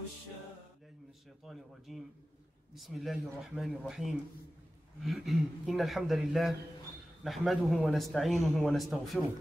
الله من الشيطان الرجيم. بسم الله الرحمن الرحيم. إن الحمد لله نحمده ونستعينه ونستغفره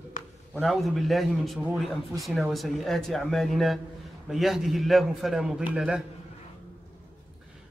ونعوذ بالله من شرور أنفسنا وسيئات أعمالنا. من يهده الله فلا مضل له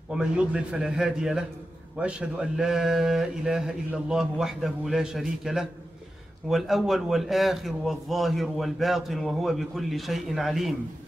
ومن يضلل فلا هادي له وأشهد أن لا إله إلا الله وحده لا شريك له هو الأول والآخر والظاهر والباطن وهو بكل شيء عليم.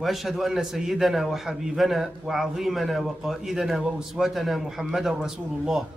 وأشهد أن سيدنا وحبيبنا وعظيمنا وقائدنا وأسوتنا محمدا رسول الله.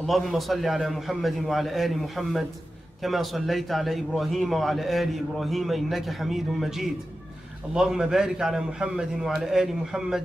اللهم صل على محمد وعلى آل محمد كما صليت على إبراهيم وعلى آل إبراهيم إنك حميد مجيد. اللهم بارك على محمد وعلى آل محمد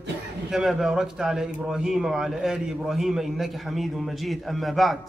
كما باركت على إبراهيم وعلى آل إبراهيم إنك حميد مجيد. أما بعد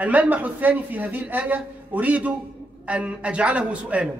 الملمح الثاني في هذه الآية أريد أن أجعله سؤالا.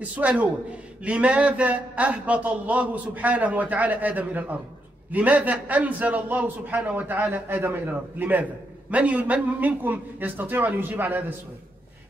السؤال هو لماذا أهبط الله سبحانه وتعالى آدم إلى الأرض؟ لماذا أنزل الله سبحانه وتعالى آدم إلى الأرض؟ لماذا؟ من, منكم يستطيع أن يجيب على هذا السؤال؟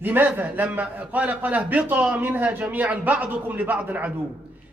لماذا لما قال قال اهبطا منها جميعا بعضكم لبعض عدو؟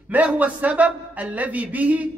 ما هو السبب الذي به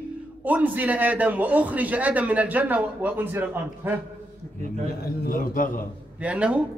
أنزل آدم وأخرج آدم من الجنة وأنزل الأرض؟ ها؟ لأنه لأنه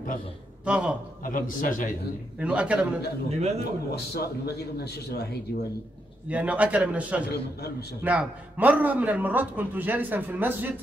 طغى. أبى السجع يعني. لأنه أكل من لماذا؟ والبغي من الشجرة وحيد وال لأنه أكل من الشجرة. من الشجرة. نعم. مرة من المرات كنت جالسا في المسجد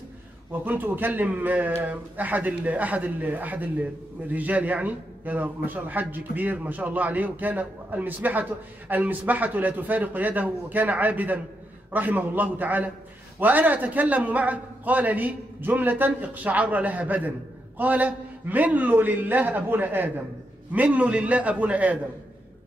وكنت أكلم آه، أحد ال أحد ال أحد ال- الرجال يعني. كان ما شاء الله حج كبير ما شاء الله عليه. وكان المسبحة المسبحة لا تفارق يده وكان عابدا رحمه الله تعالى. وأنا أتكلم معه قال لي جملة اقشعر لها بدني قال منه لله أبونا آدم. منه لله أبونا آدم.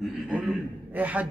إيه يا حج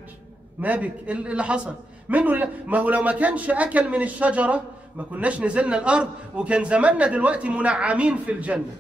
ما بك إيه اللي حصل؟ منه لله ما هو لو ما كانش أكل من الشجرة ما كناش نزلنا الأرض وكان زماننا دلوقتي منعمين في الجنة.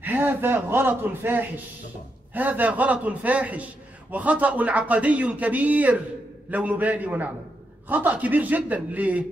هذا غلط فاحش. هذا غلط فاحش. وخطأ عقدي كبير. لو نبالي ونعلم. خطأ كبير جدا. ليه؟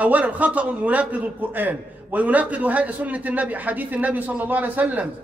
أولا خطأ يناقض القرآن. ويناقض سنة النبي حديث النبي صلى الله عليه وسلم.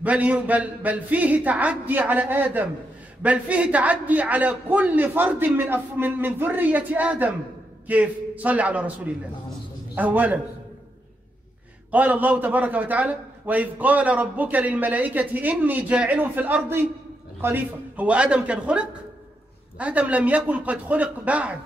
بل, بل, بل فيه تعدي على آدم. بل فيه تعدي على كل فرد من, أف من, من ذرية آدم. كيف؟ صلى على رسول الله. أولا قال الله تبارك وتعالى وإذ قال ربك للملائكة إني جاعل في الأرض خليفة. هو آدم كان خلق؟ آدم لم يكن قد خلق بعد.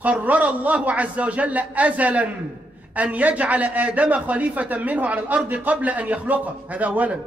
قرر الله عز وجل أزلا. أن يجعل آدم خليفة منه على الأرض قبل أن يخلقه. هذا أولا.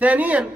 ثانيا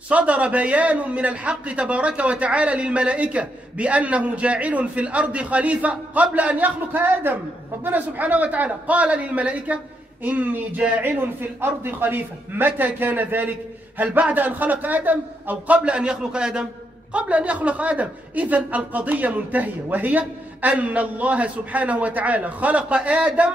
صدر بيان من الحق تبارك وتعالى للملائكة بأنه جاعل في الأرض خليفة قبل أن يخلق آدم. ربنا سبحانه وتعالى قال للملائكة إني جاعل في الأرض خليفة. متى كان ذلك؟ هل بعد أن خلق آدم أو قبل أن يخلق آدم؟ قبل أن يخلق آدم. إذا القضية منتهية وهي أن الله سبحانه وتعالى خلق آدم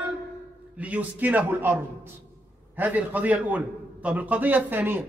ليسكنه الأرض. هذه القضية الأولى. طب القضية الثانية.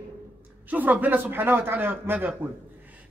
شوف ربنا سبحانه وتعالى ماذا يقول.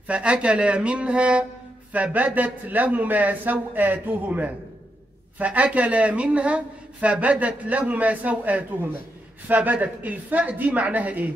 فأكلا منها فبدت لهما سوآتهما. فأكلا منها فبدت لهما سوآتهما. فبدت. الفاء دي معناها إيه؟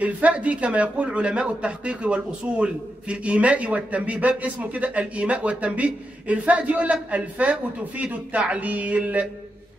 الفاء دي كما يقول علماء التحقيق والأصول في الإيماء والتنبيه. باب اسمه كده الإيماء والتنبيه. الفاء دي يقول لك الفاء تفيد التعليل.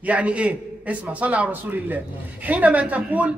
يعني إيه؟ اسمع صلى على رسول الله. حينما تقول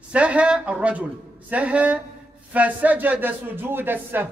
سهى الرجل سهى فسجد سجود السهو.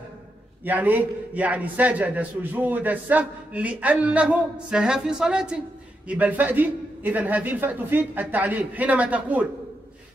يعني إيه؟ يعني سجد سجود السهو لأنه سهى في صلاته. يبقى الفاء دي إذا هذه الفاء تفيد التعليل. حينما تقول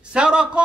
سرق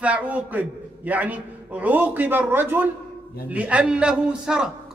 فعوقب يعني عوقب الرجل لأنه سرق.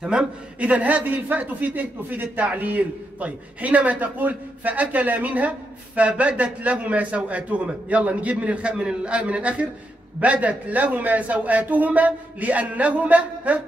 تمام؟ إذا هذه الفاء تفيد إيه؟ تفيد التعليل. طيب حينما تقول فأكل منها فبدت لهما سوآتهما يلا نجيب من الخ... من ال... من الآخر. بدت لهما سوآتهما لأنهما ها؟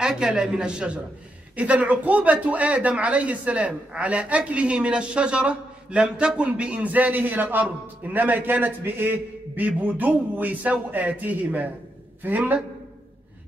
أكل من الشجرة. إذا عقوبة آدم عليه السلام على أكله من الشجرة لم تكن بإنزاله إلى الأرض إنما كانت بإيه؟ ببدو سوآتهما فهمنا؟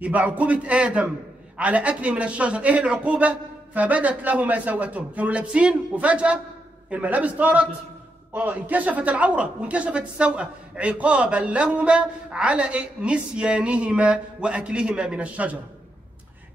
يبقى عقوبة آدم على أكل من الشجر. إيه العقوبة؟ فبدت لهما سوءتهم. كانوا لابسين وفجأة الملابس طارت. آه انكشفت العورة وانكشفت السوءة. عقابا لهما على إيه؟ نسيانهما وأكلهما من الشجرة.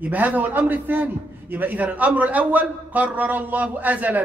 يبقى هذا هو الأمر الثاني. يبقى إذا الأمر الأول قرر الله أزلا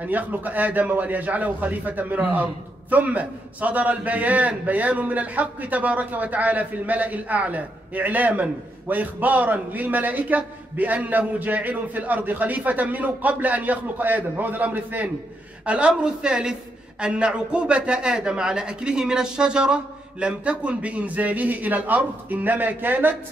أن يخلق آدم وأن يجعله خليفة من الأرض. ثم صدر البيان بيان من الحق تبارك وتعالى في الملأ الأعلى إعلاما وإخبارا للملائكة بأنه جاعل في الأرض خليفة منه قبل أن يخلق آدم. هو ده الأمر الثاني. الأمر الثالث أن عقوبة آدم على أكله من الشجرة لم تكن بإنزاله إلى الأرض إنما كانت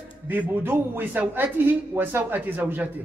ببدو سوءته وسوءة زوجته.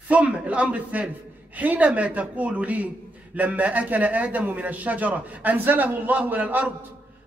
ثم الأمر الثالث حينما تقول لي لما أكل آدم من الشجرة أنزله الله إلى الأرض.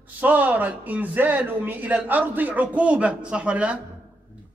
صار الإنزال إلى الأرض عقوبة. صح ولا لا؟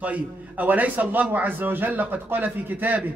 طيب. أوليس الله عز وجل قد قال في كتابه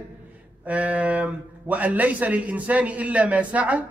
وأن ليس للإنسان إلا ما سعى؟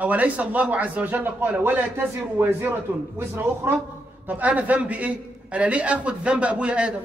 أوليس الله عز وجل قال ولا تزر وازرة وزر أخرى؟ طب أنا ذنبي إيه؟ أنا ليه أخذ ذنب أبويا آدم؟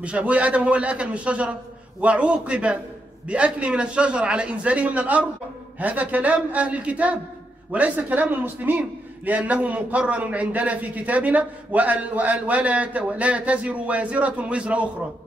مش أبويا آدم هو اللي أكل من الشجرة؟ وعوقب بأكل من الشجرة على إنزاله من الأرض؟ هذا كلام أهل الكتاب وليس كلام المسلمين لأنه مقرر عندنا في كتابنا وأل ولا ولا تزر وازرة وزر أخرى.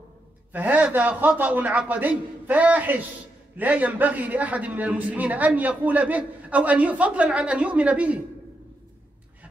فهذا خطأ عقدي فاحش. لا ينبغي لأحد من المسلمين أن يقول به أو أن فضلا عن أن يؤمن به.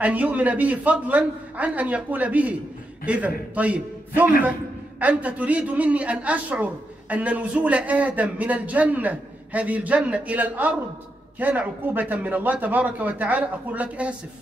أن يؤمن به فضلا عن أن يقول به. إذا طيب ثم أنت تريد مني أن أشعر أن نزول آدم من الجنة هذه الجنة إلى الأرض كان عقوبة من الله تبارك وتعالى. أقول لك آسف.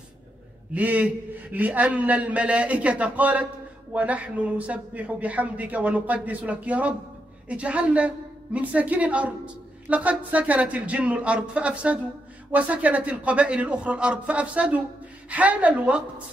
ليه؟ لأن الملائكة قالت ونحن نسبح بحمدك ونقدس لك يا رب. اجعلنا من ساكن الأرض. لقد سكنت الجن الأرض فأفسدوا وسكنت القبائل الأخرى الأرض فأفسدوا. حان الوقت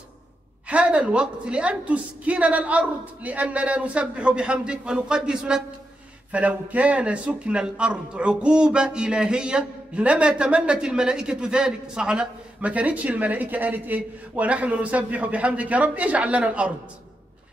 حان الوقت لأن تسكننا الأرض لأننا نسبح بحمدك ونقدس لك. فلو كان سكن الأرض عقوبة إلهية لما تمنت الملائكة ذلك. صح لا؟ ما كانتش الملائكة قالت إيه؟ ونحن نسبح بحمدك يا رب اجعل لنا الأرض.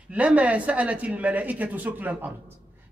لما سألت الملائكة سكن الأرض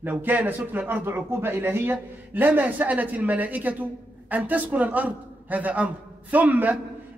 لو كان سكن الأرض عقوبة إلهية لما سألت الملائكة أن تسكن الأرض؟ هذا أمر. ثم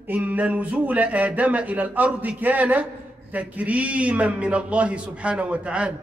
إن نزول آدم إلى الأرض كان تكريما من الله سبحانه وتعالى.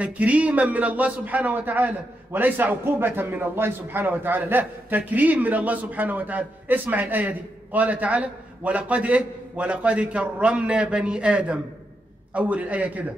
تكريما من الله سبحانه وتعالى وليس عقوبة من الله سبحانه وتعالى. لا تكريم من الله سبحانه وتعالى. اسمع الآية دي. قال تعالى ولقد إيه؟ ولقد كرمنا بني آدم. أول الآية كده.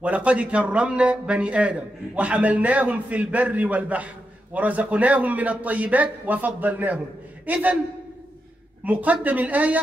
ولقد كرمنا بني آدم وحملناهم في البر والبحر ورزقناهم من الطيبات وفضلناهم. إذا مقدم الآية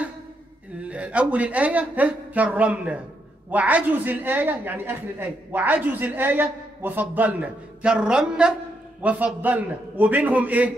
أول الآية ها كرمنا. وعجز الآية يعني آخر الآية وعجز الآية وفضلنا كرمنا وفضلنا وبينهم إيه؟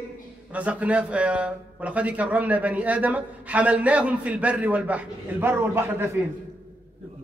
رزقنا آه، ولقد كرمنا بني آدم حملناهم في البر والبحر. البر والبحر ده فين؟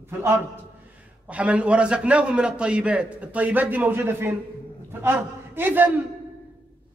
في الأرض. وحمل ورزقناهم من الطيبات. الطيبات دي موجودة فين؟ في الأرض. إذا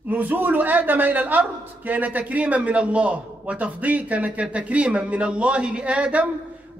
نزول آدم إلى الأرض كان تكريما من الله وتفضيل كان تكريما من الله لآدم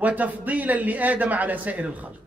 وتفضيلا لآدم على سائر الخلق.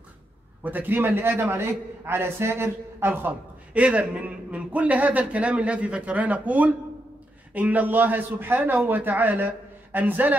وتكريما لآدم على إيه؟ على سائر الخلق. إذا من من كل هذا الكلام الذي ذكرناه نقول إن الله سبحانه وتعالى أنزل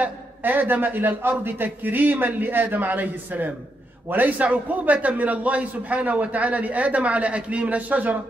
آدم إلى الأرض تكريما لآدم عليه السلام. وليس عقوبة من الله سبحانه وتعالى لآدم على أكله من الشجرة.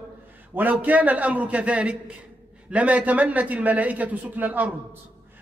ولو كان الأمر كذلك لما تمنت الملائكة سكن الأرض.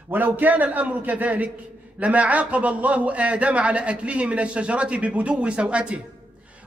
ولو كان الأمر كذلك لما عاقب الله آدم على أكله من الشجرة ببدو سوءته.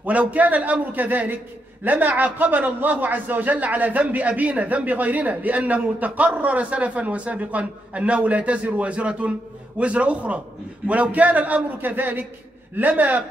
ولو كان الأمر كذلك لما عاقبنا الله عز وجل على ذنب أبينا ذنب غيرنا لأنه تقرر سلفا وسابقا أنه لا تزر وازرة وزر أخرى. ولو كان الأمر كذلك لما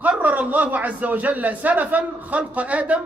قرر الله عز وجل سلفا خلق آدم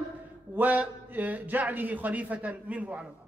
وجعله خليفة منه على الأرض